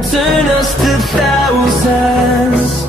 turn us to thousands,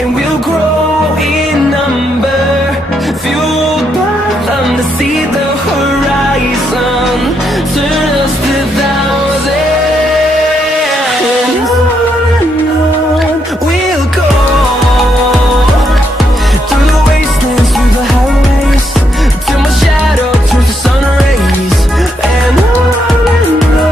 and we'll grow in number. Few